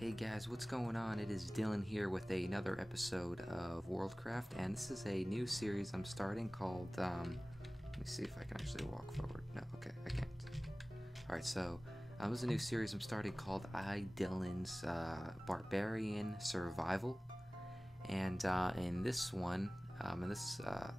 Hey guys, what's going on? It is Dylan here with another episode of Worldcraft, and this is a new series I'm starting called, um, let me see if I can actually walk forward. No, okay, I can't. Alright, so, um, this is a new series I'm starting called I, Dylan's uh, Barbarian Survival, and uh, in this one, um, in this uh,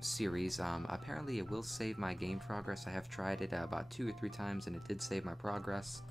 series, um, apparently it will save my game progress. I have tried it uh, about two or three times, and it did save my progress.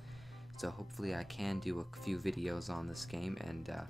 So hopefully I can do a few videos on this game. And uh,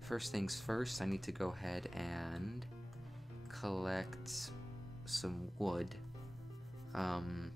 first things first I need to go ahead and collect some wood um,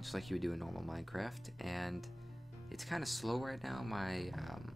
just like you would do in normal Minecraft. And it's kind of slow right now. My um,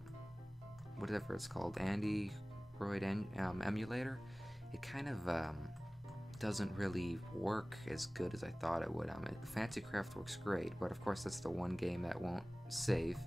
whatever it's called Android um, emulator it kind of um, doesn't really work as good as I thought it would. I mean, FantasyCraft works great, but of course that's the one game that won't save.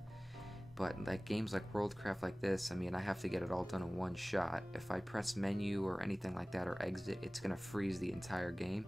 But like games like Worldcraft like this, I mean, I have to get it all done in one shot. If I press menu or anything like that or exit, it's gonna freeze the entire game,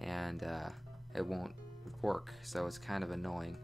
and uh, it won't work. So it's kind of annoying.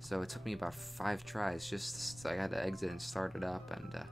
So it took me about five tries just to, I had to exit and start it up, and uh,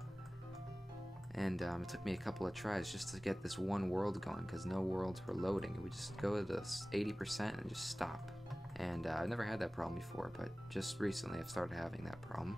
and um, it took me a couple of tries just to get this one world going because no worlds were loading. It would just go to this 80% and just stop. And uh, I've never had that problem before, but just recently I've started having that problem.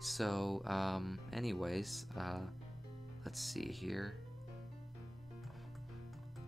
So, um, anyways, uh, let's see here.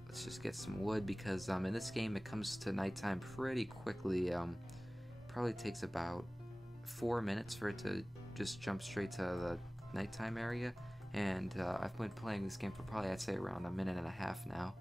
Let's just get some wood because um, in this game it comes to nighttime pretty quickly. Um, probably takes about four minutes for it to just jump straight to the nighttime area and uh, I've been playing this game for probably I'd say around a minute and a half now.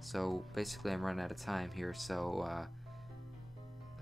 So basically I'm running out of time here, so uh,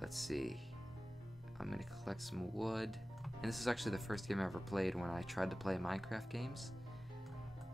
let's see. I'm gonna collect some wood. And this is actually the first game I ever played when I tried to play Minecraft games.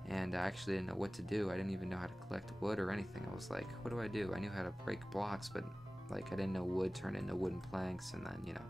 And I actually didn't know what to do. I didn't even know how to collect wood or anything. I was like, what do I do? I knew how to break blocks, but like I didn't know wood turned into wooden planks and then, you know,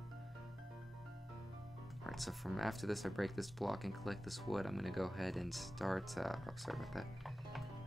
Alright, so from after this I break this block and collect this wood, I'm going to go ahead and start, uh, oh, sorry about that.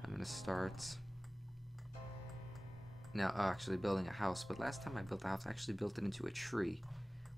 I'm going to start, now uh, actually building a house, but last time I built a house I actually built it into a tree,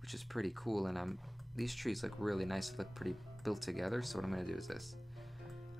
which is pretty cool, and I'm, these trees look really nice, they look pretty built together, so what I'm going to do is this.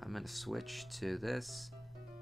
I'm going to switch to this,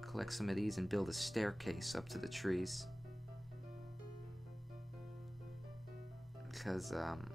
collect some of these, and build a staircase up to the trees. Because, um,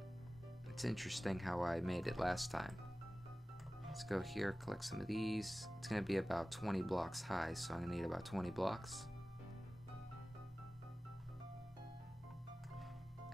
it's interesting how I made it last time. Let's go here, collect some of these. It's going to be about 20 blocks high, so I'm going to need about 20 blocks.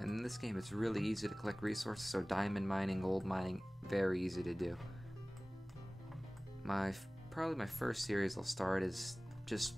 And in this game, it's really easy to collect resources, so diamond mining, gold mining, very easy to do. My Probably my first series I'll start is just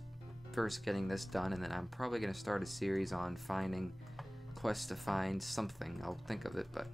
first getting this done, and then I'm probably going to start a series on finding quests to find something. I'll think of it, but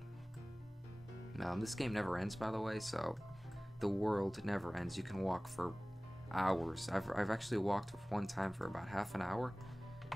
um, this game never ends, by the way, so the world never ends. You can walk for hours. I've, I've actually walked one time for about half an hour,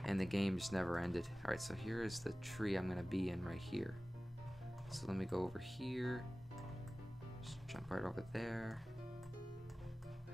and the game just never ended. Alright, so here is the tree I'm going to be in right here. So let me go over here. Just jump right over there.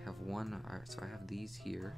I have one. Alright, so I have these here.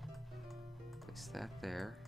Place that there.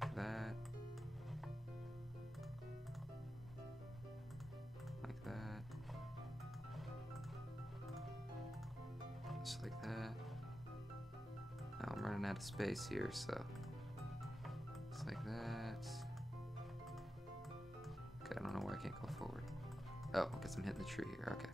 Like that. Like that. Just like that. Now I'm running out of space here, so like that. Okay, I don't know why I can't go forward. Oh, guess I'm hitting the tree here. Okay.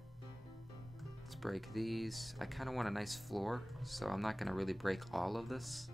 Let's break these. I kind of want a nice floor, so I'm not going to really break all of this.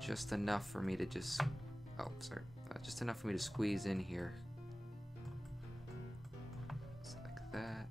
Just enough for me to just... Oh, sorry. Uh, just enough for me to squeeze in here. Just like that.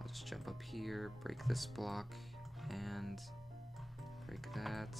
I'll just jump up here, break this block, and break that.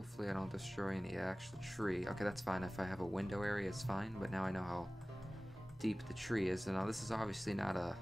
Hopefully I don't destroy any actual tree. Okay, that's fine. If I have a window area, it's fine. But now I know how deep the tree is. And now this is obviously not a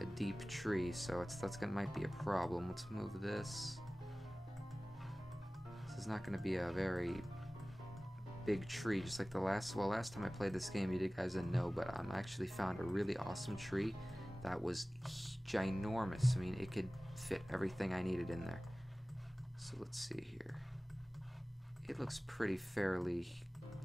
a deep tree, so it's that's gonna might be a problem. Let's move this. This is not gonna be a very big tree, just like the last, well, last time I played this game, you guys didn't know, but I actually found a really awesome tree that was ginormous. I mean, it could fit everything I needed in there. So let's see here. it looks pretty fairly,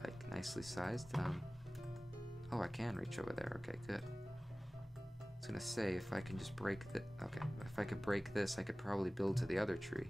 like, nicely sized. Um, oh, I can reach over there. Okay, good. I was gonna say, if I can just break the... Okay, if I could break this, I could probably build to the other tree.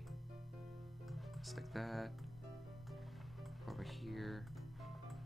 Just like that. Over here.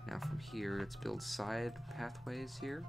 Now from here, let's build side pathways here.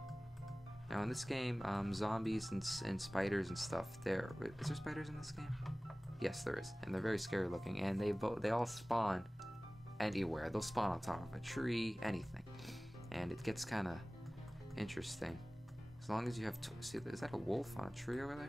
Now in this game, um, zombies and, and spiders and stuff, there... Is there spiders in this game? Yes, there is, and they're very scary looking, and they they all spawn anywhere. They'll spawn on top of a tree, anything, and it gets kind of interesting. As long as you have, see, is that a wolf on a tree over there?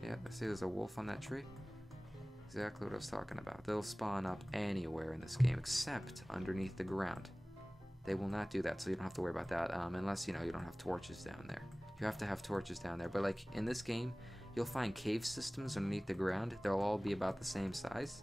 Yeah, I see there's a wolf on that tree. Exactly what I was talking about. They'll spawn up anywhere in this game except underneath the ground. They will not do that, so you don't have to worry about that, um, unless, you know, you don't have torches down there. You have to have torches down there, but, like, in this game, you'll find cave systems underneath the ground. They'll all be about the same size.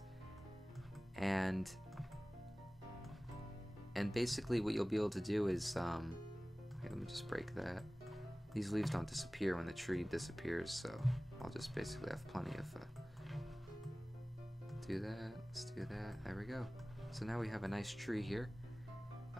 And and basically what you'll be able to do is um, let me just break that. These leaves don't disappear when the tree disappears, so I'll just basically have plenty of uh, do that. Let's do that. There we go. So now we have a nice tree here.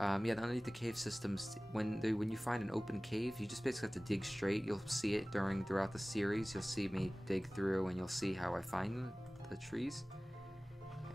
Um, yeah, underneath the cave systems, when the, when you find an open cave, you just basically have to dig straight. You'll see it during throughout the series. You'll see me dig through, and you'll see how I find the, the trees.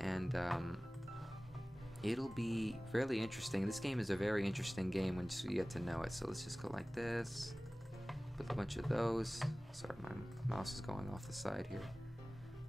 And um, it'll be fairly interesting. This game is a very interesting game once you get to know it. So let's just go like this. Put a bunch of those. Sorry, my mouse is going off the side here.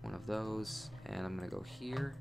One of those, and I'm gonna go here,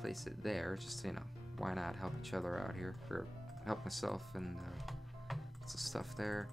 place it there, just you know why not help each other out here, or help myself and uh, some stuff there.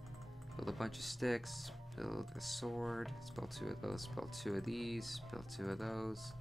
Build a bunch of sticks, build a sword, build two of those, build two of these, build two of those,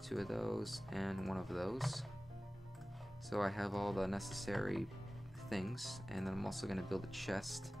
two of those, and one of those. So I have all the necessary things, and then I'm also going to build a chest.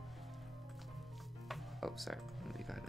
Oh, sorry, let me go ahead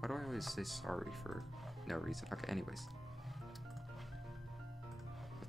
Why do I always say sorry for no reason? Okay, anyways.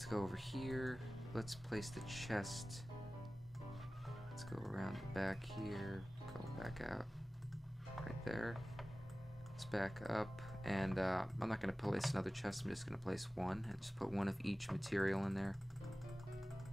Let's go over here. Let's place the chest. Let's go around the back here. Go back out. Right there. Let's back up. And uh, I'm not going to place another chest. I'm just going to place one. And just put one of each material in there.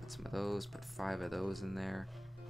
Put some of those. Put five of those in there.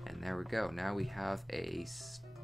And there we go. Now we have a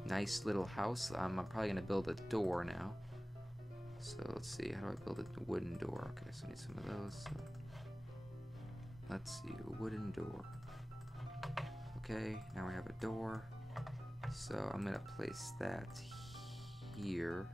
nice little house. Um, I'm probably going to build a door now. So let's see. How do I build a wooden door? Okay, so I need some of those. So Let's see, a wooden door. Okay, now we have a door. So I'm gonna place that here.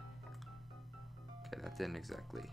Okay, that didn't exactly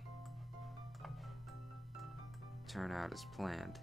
turn out as planned.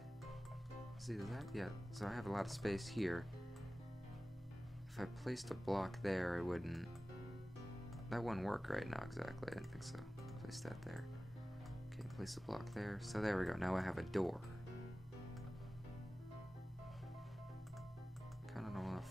See that? Yeah, so I have a lot of space here. If I placed a block there, it wouldn't... That wouldn't work right now exactly, I didn't think so. Place that there. Okay, place a block there. So there we go, now I have a door.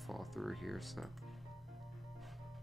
Fall through here, so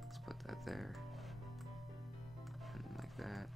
let's put that there. And like that.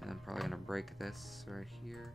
And I'm probably gonna break this right here.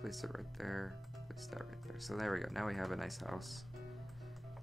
Place it right there. Place that right there. So there we go. Now we have a nice house.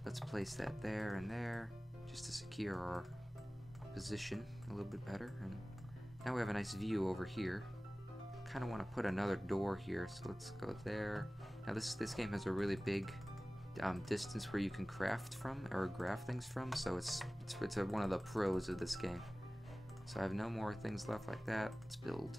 Let's place that there and there just to secure our position a little bit better. And now we have a nice view over here kind of want to put another door here, so let's go there. Now this this game has a really big um, distance where you can craft from or graph things from, so it's it's, it's one of the pros of this game. So I have no more things left like that. Let's build.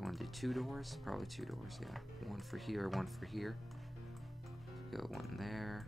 I want to do two doors, probably two doors. Yeah, one for here, one for here. Go one there.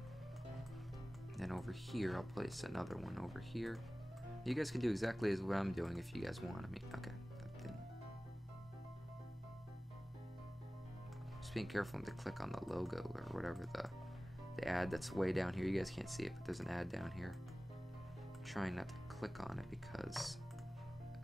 Then over here, I'll place another one over here. You guys can do exactly as what I'm doing if you guys want. I mean, okay. Being careful to click on the logo or whatever the the ad that's way down here. You guys can't see it, but there's an ad down here. I'm trying not to click on it because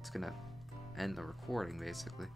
it's gonna end the recording basically.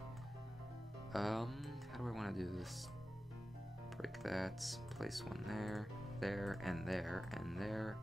Um, how do I want to do this? Break that, place one there, there, and there, and there,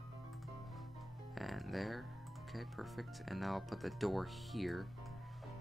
and there. Okay, perfect. And now I'll put the door here,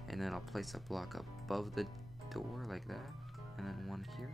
and then I'll place a block above the door like that and then one here.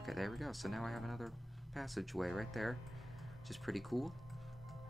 Okay, there we go. So now I have another passageway right there, which is pretty cool.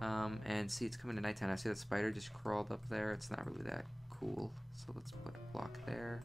Um, and see, it's coming to nighttime. I see that spider just crawled up there. It's not really that cool. So let's put a block there.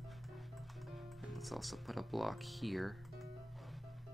And let's also put a block here.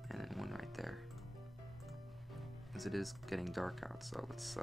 And then one right there. As it is getting dark out, so let's, uh,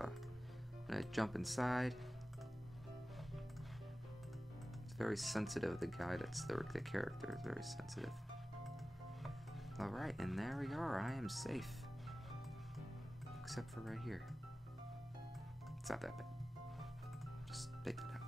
I'm gonna jump inside. It's very sensitive, the guy that's the, the character is very sensitive. Alright, and there we are. I am safe. Except for right here. It's not that bad. Just take that out.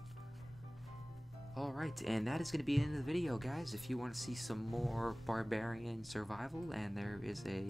Alright, and that is going to be the end of the video, guys. If you want to see some more Barbarian Survival, and there is a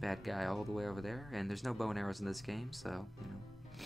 bad guy all the way over there, and there's no bow and arrows in this game, so, you know,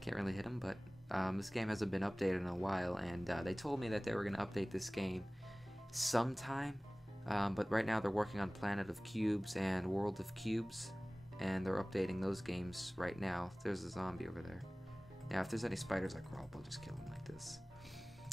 can't really hit him, but um, this game hasn't been updated in a while, and uh, they told me that they were going to update this game sometime, um, but right now they're working on Planet of Cubes and World of Cubes, and they're updating those games right now. There's a zombie over there. Now, if there's any spiders that crawl up, I'll just kill them like this.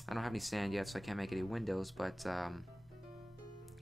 I don't have any sand yet, so I can't make any windows, but um,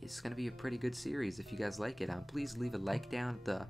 it's gonna be a pretty good series if you guys like it. Um, please leave a like down the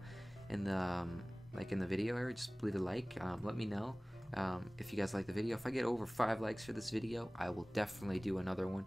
in the um, like in the video area. Just leave a like. Um, let me know um, if you guys like the video. If I get over five likes for this video, I will definitely do another one.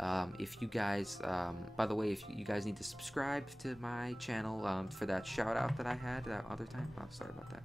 Um, if you guys, um, by the way, if you guys need to subscribe to my channel um, for that shout out that I had that other time, oh, sorry about that.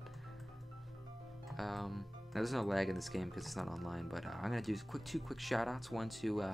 Um, now there's no lag in this game because it's not online, but uh, I'm gonna do quick two quick shout outs. One to uh,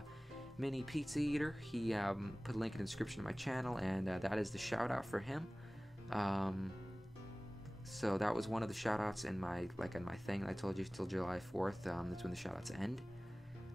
Mini Pizza Eater. He um, put a link in the description of my channel, and uh, that is the shout out for him. Um, so that was one of the shout outs in my like in my thing I told you till July 4th. that's when the shout outs end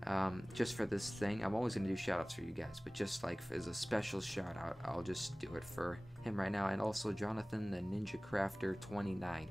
um, just for this thing. I'm always going to do shout outs for you guys, but just like as a special shout out, I'll just do it for him right now. And also Jonathan the Ninja Crafter 29.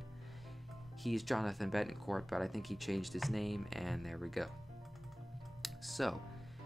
He's Jonathan Betancourt, but I think he changed his name, and there we go. So,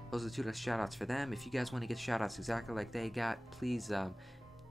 those are the two shout outs for them. If you guys want to get shout outs exactly like they got, please um,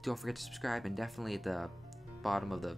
don't forget to subscribe, and definitely at the bottom of the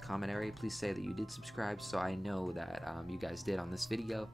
comment area, please say that you did subscribe so I know that um, you guys did on this video.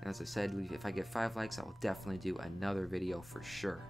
And as I said, if I get 5 likes, I will definitely do another video for sure.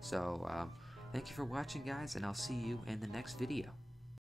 So, um, thank you for watching, guys, and I'll see you in the next video.